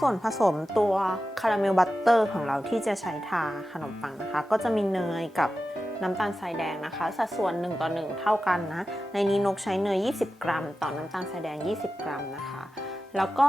ส่วนผสมตัวคาราเมลบัตเตอร์ของเราที่จะใช้ทาขนมปังนะคะ ก็จะมีเนยกับน้ำตาลทรายแดงนะคะ สัดส่วน 1 ต่อ 1 เท่ากันนะ ในนี้นกใช้เนย 20 กรัม ต่อน้ำตาลทรายแดง 20 กรัมนะคะ แล้วก็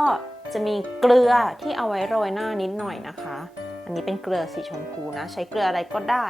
จะมีเกลือที่เอาไว้โรยหน้านิดหน่อยนะคะ อันนี้เป็นเกลือสีชมพูนะ ใช้เกลืออะไรก็ได้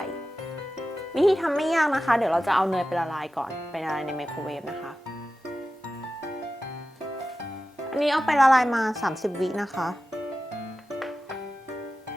วิธีทำไม่ยากนะคะ เดี๋ยวเราจะเอาเนยไปละลายก่อนไปละลายในไมโครเวฟนะคะ อันนี้เอาไปละลายมา 30 วินะคะ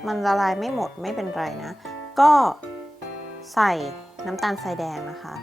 มันละลายไม่หมดไม่เป็นไรนะ ก็ใส่น้ำตาลทรายแดงนะคะ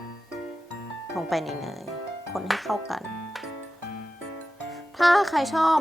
ลงไปในเนยคนให้เข้ากัน ถ้าใครชอบ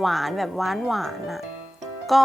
หวานแบบหวานหวานอะก็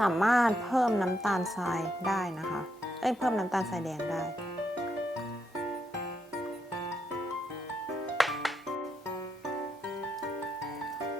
สามารถเพิ่มน้ำตาลทรายได้นะคะ เอ้ยเพิ่มน้ำตาลทรายแดงได้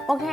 โอเค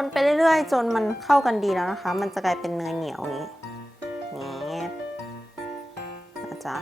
คนไปเรื่อยๆ จนมันเข้ากันดีแล้วนะคะ มันจะกลายเป็นเนยเหนียวอย่างนี้เงี้ยนะจ๊ะ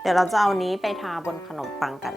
เดี๋ยวเราจะเอานี้ไปทาบนขนมปังกัน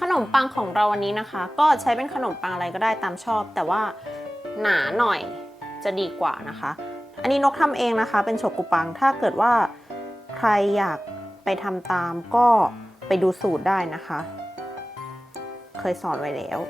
ขนมปังของเราวันนี้นะคะ ก็ใช้เป็นขนมปังอะไรก็ได้ตามชอบ แต่ว่าหนาหน่อยจะดีกว่านะคะ อันนี้นกทำเองนะคะ เป็นโชกุปัง ถ้าเกิดว่าใครอยากไปทำตามก็ไปดูสูตรได้นะคะ เคยสอนไว้แล้ว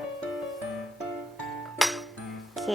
เค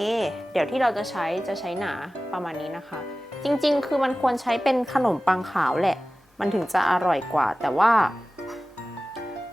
เดี๋ยวที่เราจะใช้จะใช้หนาประมาณนี้นะคะ จริงๆ คือมันควรใช้เป็นขนมปังขาวแหละ มันถึงจะอร่อยกว่า แต่ว่า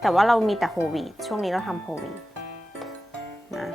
แต่ว่าเรามีแต่โฮวีช่วงนี้เราทำโฮวีนะ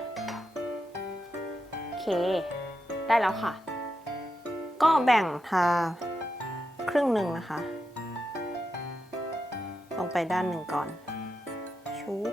โอเค ได้แล้วค่ะ ก็แบ่งทาครึ่งหนึ่งนะคะ ลงไปด้านหนึ่งก่อน ชุบ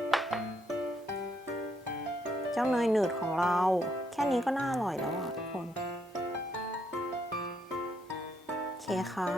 เจ้าเนยหนืดของเรา ค่นี้ก็น่าอร่อยแล้วอะทุกคน โอเคค่ะ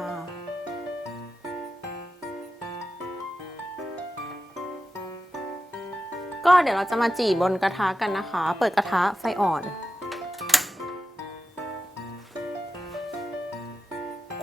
ก็เดี๋ยวเราจะมาจีบนกระทะกันนะคะ เปิดกระทะไฟอ่อน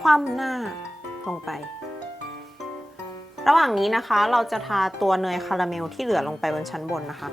คว่ำหน้าลงไป ระหว่างนี้นะคะเราจะทาตัวเนยคาราเมลที่เหลือลงไปบนชั้นบนนะคะ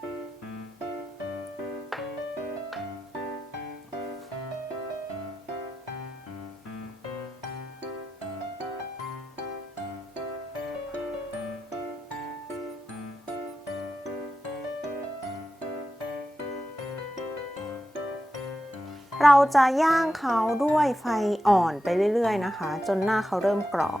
เราจะย่างเขาด้วยไฟอ่อนไปเรื่อยๆนะคะ จนหน้าเขาเริ่มกรอบ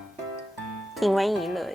ทิ้งไว้อย่างนี้เลย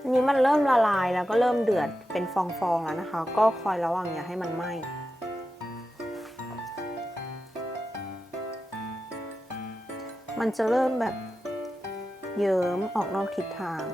อันนี้มันเริ่มละลายแล้วก็เริ่มเดือดเป็นฟองๆแล้วนะคะ ก็คอยระวังอย่าให้มันไหม้มันจะเริ่มแบบเยิ้มออกนอกทิศทาง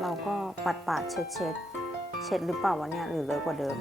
เราก็ปัดปาดๆเช็ดเช็ดๆเช็ดหรือเปล่าวะเนี่ยหรือเลอะกว่าเดิม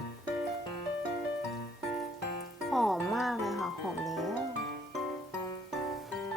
หอมมากเลยค่ะ หอมแล้ว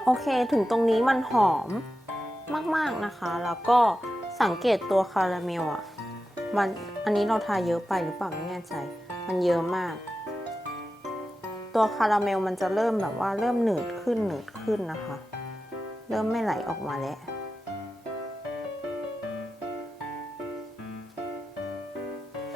โอเคถึงตรงนี้มันหอมมากๆนะคะ แล้วก็สังเกตตัวคาราเมลอะมันอันนี้เราทาเยอะไปหรือเปล่าไม่แน่ใจ มันเยอะมาก ตัวคาราเมลมันจะเริ่มแบบว่าเริ่มหนืดขึ้นหนืดขึ้นนะคะ เริ่มไม่ไหลออกมาแล้ว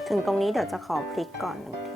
ถึงตรงนี้เดี๋ยวจะขอพลิกก่อนหนึ่งที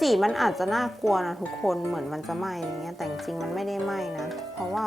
สีมันอาจจะน่ากลัวนะทุกคนเหมือนมันจะไหม้อะไรเงี้ยแต่จริงมันไม่ได้ไหม้นะ เพราะว่า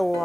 ตัว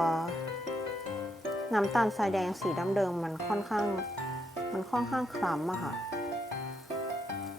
น้ำตาลทรายแดงสีดำเดิมมันค่อนข้าง มันค่อนข้างคล้ำอะค่ะ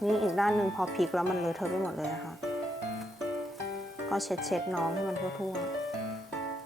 นี่อีกด้านหนึ่งพอพลิกแล้วมันเลอะเทอะไปหมดเลยนะคะ ก็เช็ดเช็ดน้องให้มันทั่ว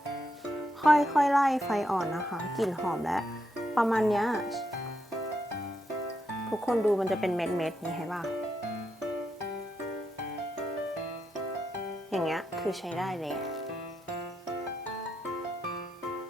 ๆ ค่อยๆไล่ไฟอ่อนนะคะกลิ่นหอมและ ประมาณเนี้ยทุกคนดูมันจะเป็นเม็ดเม็ดๆนี่เห็นป่ะ อย่างเงี้ยคือใช้ได้เลย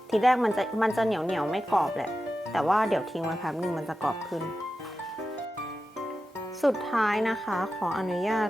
ทีแรกมันจะมันจะเหนียวเหนียวไม่กรอบแหละ แต่ว่าเดี๋ยวทิ้งไว้แป๊บหนึ่งมันจะกรอบขึ้น สุดท้ายนะคะขออนุญาต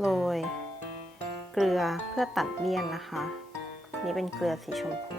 โรยเกลือเพื่อตัดเลี่ยนนะคะ นี่เป็นเกลือสีชมพู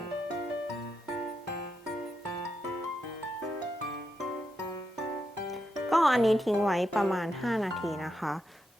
ก็อันนี้ทิ้งไว้ประมาณ 5 นาทีนะคะ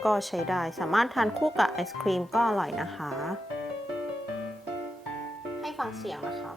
ก็ใช้ได้สามารถทานคู่กับไอศครีมก็อร่อยนะคะ ให้ฟังเสียงนะคะ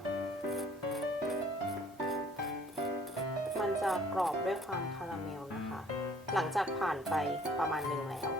มันจะกรอบด้วยความคาราเมลนะคะ หลังจากผ่านไปประมาณหนึ่งแล้ว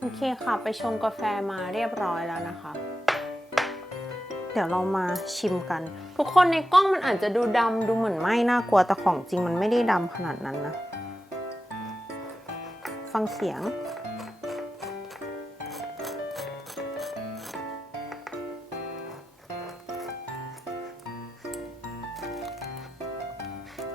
โอเคค่ะ ไปชงกาแฟมาเรียบร้อยแล้วนะคะเดี๋ยวเรามาชิมกัน ทุกคนในกล้องมันอาจจะดูดำดูเหมือนไหม้น่ากลัวแต่ของจริงมันไม่ได้ดำขนาดนั้นนะ ฟังเสียง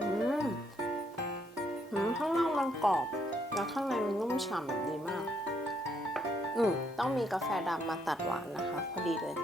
อืมอืมข้างนอกมันกรอบ แล้วข้างในมันนุ่มฉ่ำดีมาก อืมต้องมีกาแฟดำมาตัดหวานนะคะ พอดีเลย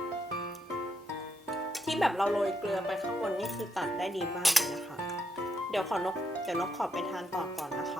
ที่แบบเราโรยเกลือไปข้างบนนี่คือตัดได้ดีมากเลยนะคะ เดี๋ยวขอนกเดี๋ยวนกขอไปทานต่อก่อนนะคะ